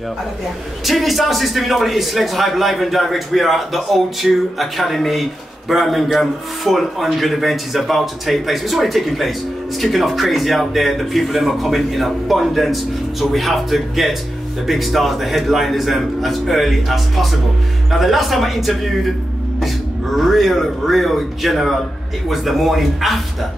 TV sound system, you know what it is, Selekta Hype Live and Direct. We are at the O2 Academy, Birmingham. Full 100 event is about to take place. It's already taking place. It's kicking off crazy out there. The people them are coming in abundance. So we have to get the big stars, the headliners them as early as possible. Now the last time I interviewed this real, real general, it was the morning after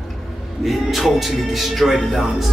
it totally destroyed the dance.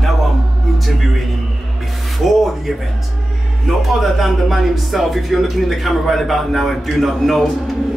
Now I'm interviewing The man himself. If you're looking in the camera right about now and do not know,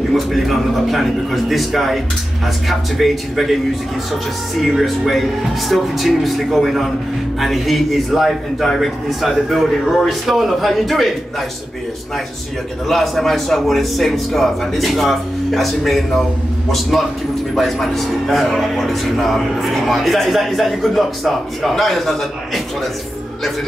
you must be living on another planet because this guy has captivated reggae music in such a serious way. Still continuously going on, and he is live and direct inside the building. Rory Stone, Love how you doing? Nice to be here. It's nice to see you again. The last time I saw you wore the same scarf, and this scarf, as you may know, was not given to me by His Majesty. So I bought this in um, the flea market. Is that, is that, is that your good luck star? scarf? No, it's not. What it's left in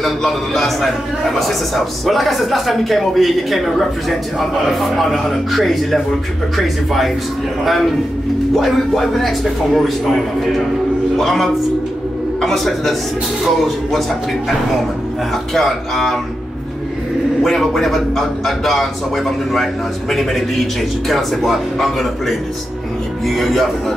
London the last time at my sister's house. Well, like I said, last time you came over here, you came and represented on, on, a, on, a, on a crazy level, a crazy vibes. Um, what are we, what are we expect from Rory Stone? Well, I'm a, I'm selector that goes what's happening at the moment. I can't. Um, whenever, whenever I, I dance or whatever I'm doing right now, there's many, many DJs. You cannot say, "Well, I'm gonna play this." You, you, you have to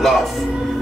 laugh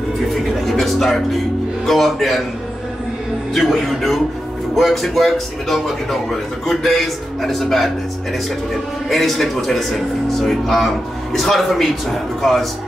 if you're thinking that. You just directly go up there and do what you do it works, it works. If it don't work, it don't work. It's the good days and it's the bad days. And it's select with it. Any select will tell the same thing. So it, um, it's harder for me too because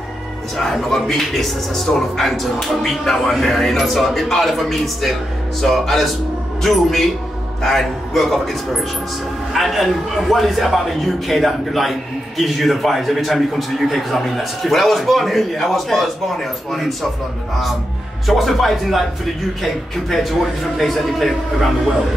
I'm not gonna beat this. It's a Stone Love anthem. I'm gonna beat that one there. You know, so it's harder for me still. So I just do me and work off inspirations. So. And, and what is it about the UK that like gives you the vibes every time you come to the UK? Because I mean that's. a Well, I was born here. I was, I was born here. I was born in South London. Um, so what's the vibes in like for the UK compared to all the different places that you play around the world?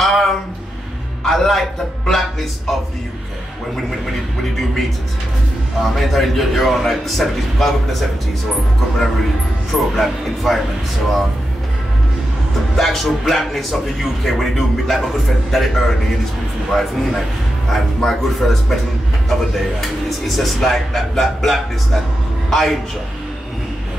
Um, I like the blackness of the UK when when, when, when, you, when you do meetings. Um, anytime you're, you're on like the 70s, I grew up in the 70s, so I grew up in a really pro-black environment. So um, the actual blackness of the UK when you do like my good friend Daddy Ernie in his beautiful wife, mm. like, and my good friend I met him the other day, and it's, it's just like that, that blackness that I enjoy.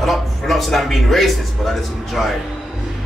I'm not, I'm not saying I'm being racist, but I just enjoy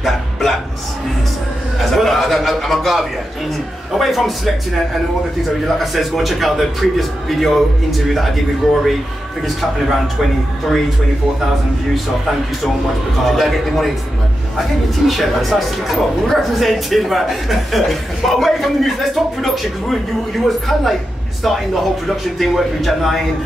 that blackness. Mm-hmm. As well, a, I, I'm a Garveyite. Mm-hmm. Away from selecting and, and, all the things that we do, like I said, go and check out the previous video interview that I did with Rory. I think it's clapping around 23, 24,000 views, so thank you so much. Because Did I get the money from man? I gave you a t-shirt, that's nice to well, We're representing, man. but away from the music, let's talk production, because you, you was kind of like starting the whole production thing, working with Janine,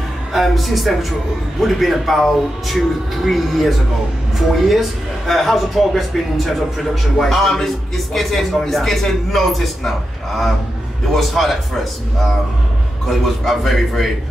um, since then, which would have been about two, three years ago, four years. Uh, how's the progress been in terms of production wise? Um, it's, it's what's, getting what's it's getting noticed now. Um, it was hard at first because um, it was a very very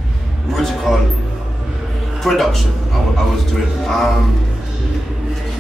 radical production I, I was doing. Um,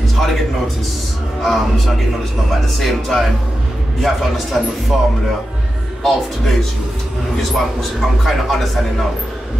it's hard to get noticed. Um, so I get noticed now, but at the same time, you have to understand the formula of today's youth. Which is what I'm, I'm kind of understanding now.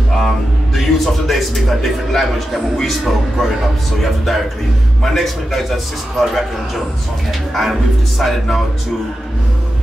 Um, the youths of today speak a different language than what we spoke growing up, so you have to directly. My next speaker is a sister called Raquel Jones, okay. and we've decided now to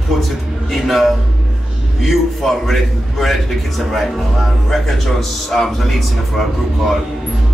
put it in a youth form related, related to the kids right now. And Raquel Jones um, is a lead singer for a group called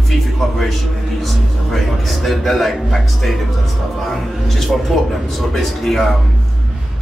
Fifi Corporation in DC. So very, okay. they're, they're, like back stadiums and stuff. And she's from Portland, so basically. Um,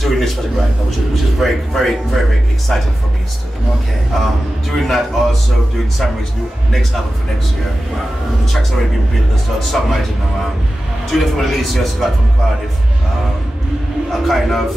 doing this project right now, which is, which is very, very, very, very exciting for me still. Okay. Um, doing that also doing Samory I's new next album for next year. Wow. The track's already been built. There's uh, songwriting now. Um, doing it from Alicia Scott from Cardiff. Um, a kind of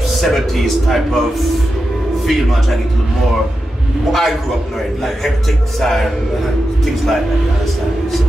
70s type of feel, much I get a little more. What I grew up knowing, like Heptones and things like that. You understand? So,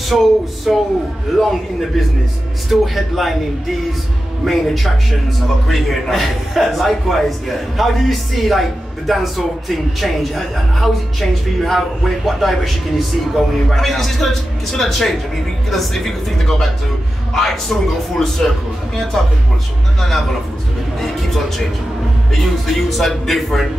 so so long in the business, still headlining these main attractions. I've got green here now. Likewise. Yeah. How do you see like the dancehall thing change? How, how has it changed for you? How where, what direction can you see going in right I mean, now? It's, gonna it's gonna change. I mean, if you, if you think to go back to, alright, soon go full circle. I mean, I'm talking bullshit. No, no, not gonna full circle. It, keeps on changing. The youths, the youths are different.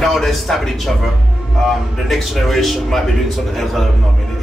Now they're stabbing each other. Um, the next generation might be doing something else. I don't know. I mean,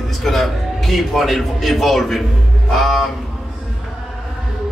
keep on evolving. Um,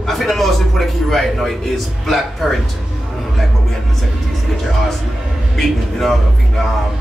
I think the most important key right now is black parenting, like what we had in the 70s to get your ass beaten. You know, I think um,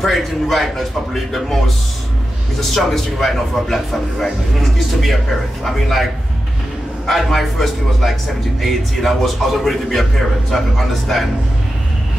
parenting right now is probably the most, it's the strongest thing right now for a black family right now. It used to be a parent. I mean, like I had my first kid was like 17, 18. I was I was ready to be a parent, so I could understand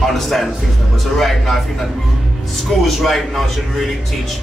understand things that. So right now, I think that schools right now should really teach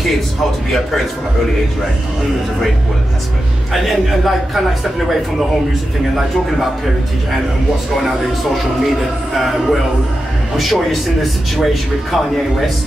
kids how to be a parent from an early age right now. Mm. It's a very important aspect. And, then, and, like kind of like stepping away from the whole music thing and like talking about parentage and, and what's going on in the social media uh, world. I'm sure you've seen the situation with Kanye West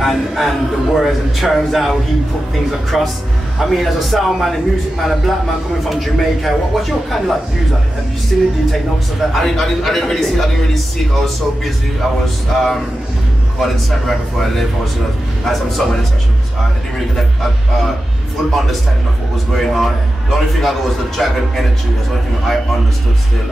and, and the words and terms how he put things across. I mean, as a sound man, a music man, a black man coming from Jamaica, what, what's your kind of like views on it? Have you seen it? Do you take notice of that? I didn't, I didn't, I didn't really see. I didn't really see. I was so busy. I was um, recording Samory I before I left. I was, you know, I had some songwriting sessions. I didn't really get a, a, full understanding of what was going on. The only thing I got was the dragon energy. That's the only thing I understood still.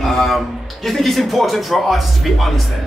Um, Do you think it's important for artists to be honest then?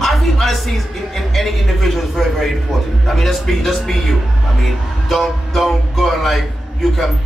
I think honesty in, in any individual is very, very important. I mean, just be, just be you. I mean, don't, don't go and like you can,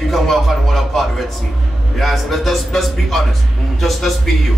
you can walk on water part of the Red Sea. Yeah, so let's just, just be honest. Mm. Just, just be you.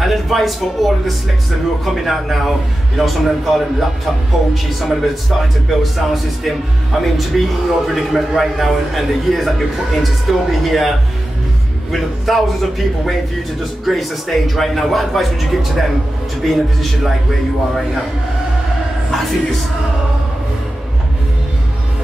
And advice for all of the selectors who are coming out now, you know, some of them call them laptop coaches, some of them are starting to build sound system. I mean, to be in your predicament right now and, and the years that you put in to still be here with thousands of people waiting for you to just grace the stage right now, what advice would you give to them to be in a position like where you are right now? I think it's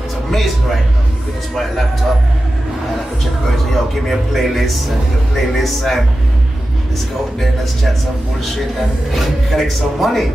it's amazing right now. You can just buy a laptop and I can check out, yo, give me a playlist and a playlist and let's go there, let's chat some bullshit and collect some money.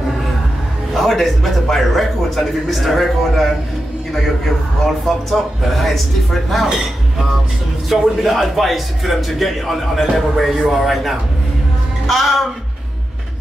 Nowadays, you better buy records and if you miss the record and you know you're, you're all fucked up. But it's different now. Um, so what would be the advice for them to get on, on a level where you are right now? Um,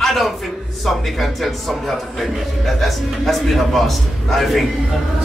I don't think somebody can tell somebody how to play music. That, that's that's being a bastard. I think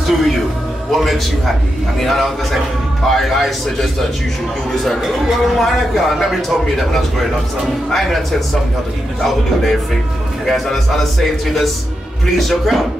do you. What makes you happy? I mean, I don't say I, I suggest that you should do this and well, why not? Nobody told me that when I was growing up. So I ain't gonna tell somebody how to how to do their thing. Yes, I'm just, saying to you, just please your crowd.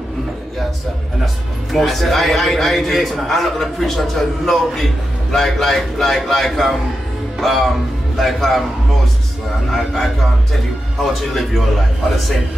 Yeah, and that's most I, I, I, I, I, I'm not gonna preach until nobody like like like like um um like um Moses. And I, I can't tell you how to live your life. I'm just saying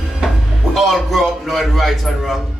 we all grow up knowing right and wrong.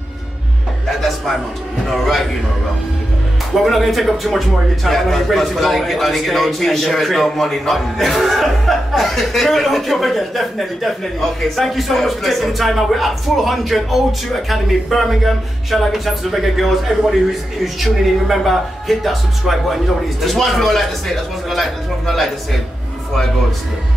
That, that's my motto. You know right, you know wrong. Well, we're not going to take up too much more of your time. Yeah, we're ready to go I didn't get, I didn't get no t-shirt, no money, nothing. we're going to hook you up again, definitely, definitely. Okay. Thank you so much for taking the time out. We're at Full 100 O2 Academy, Birmingham. Shout out to the Reggae Girls, everybody who's, who's tuning in. Remember, hit that subscribe button. You know what it is. There's one thing I like to say. That's one thing I like. There's one thing I like to say before I go.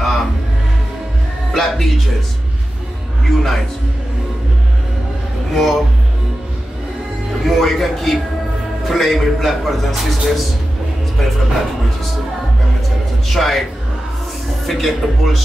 Um, Black DJs,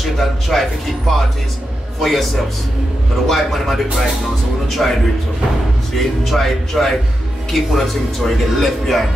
the and try to keep parties for yourselves. But the white man might do it right now, so we're gonna try and do it too. So you try try keep one of things so you get left behind.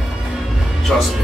Trust me.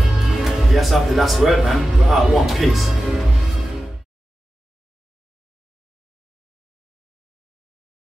Yes, after the last word, man. We're out one piece.